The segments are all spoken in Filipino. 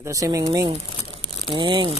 Ito si Ming Ming. Ming.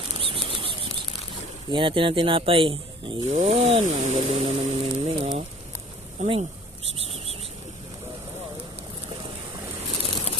Bigyan natin ng tinapay. Ayun. Ang galing naman ni Ming Ming, oh. Aming.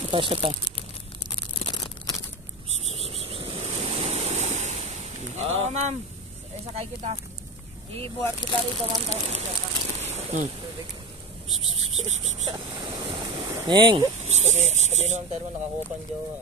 Ito, isa pa. Oo, ma'am. Sakay kita. Ibuhat kita rito, ma'am. Hmm. Ming. Sabi, naman naman nakakuha pang jowa.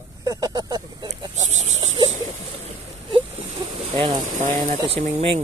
Ayan, oh. Kaya natin si Ming Ming.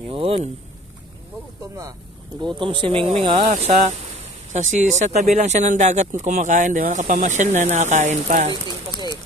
Ayun. Bugutom na. Gutom si Ming Ming, ah. Sa, sa, si, sa tabi lang siya ng dagat kumakain, di ba? Nakapamasyal na, nakakain pa. Waiting pa siya eh.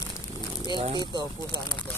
Dito, pusa ano to.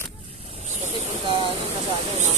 Kasi punta ano na sa ano, no?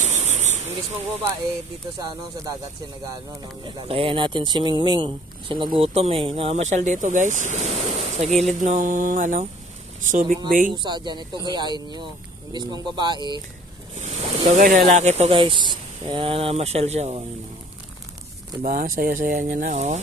Mismong babae, dito sa ano, sa dagat siya nag-ano, no? Kaya natin si Ming Ming. Kasi nagutom eh. Nakamasyal dito guys. Sa gilid nung ano, Subic Mga Bay. pusa dyan, ito gayahin nyo. Yung mismong babae, Ito guys, lalaki to guys. Kaya namasyal siya. Oh, ano. Diba? Saya-saya niya na oh.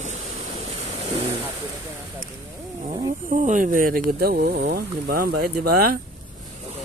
Oh, very good daw oh. oh. Diba? Bait, diba?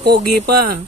Pogi pa.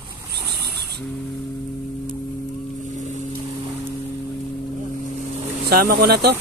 Sama ko na to.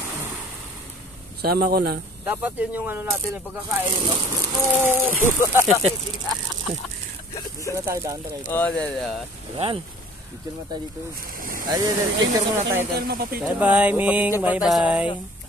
Sama ko na. Dapat yun yung ano natin, yung pagkakain, no? Dito na tayo daan tayo. Oo, dyan, dyan. Yan. Picture mo tayo dito. Ayun, picture muna tayo dito. Bye bye, Ming. Bye bye.